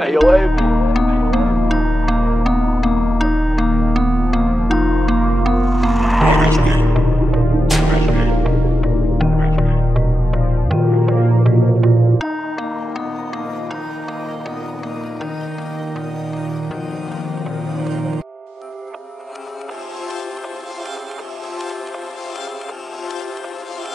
Hey, yo, label.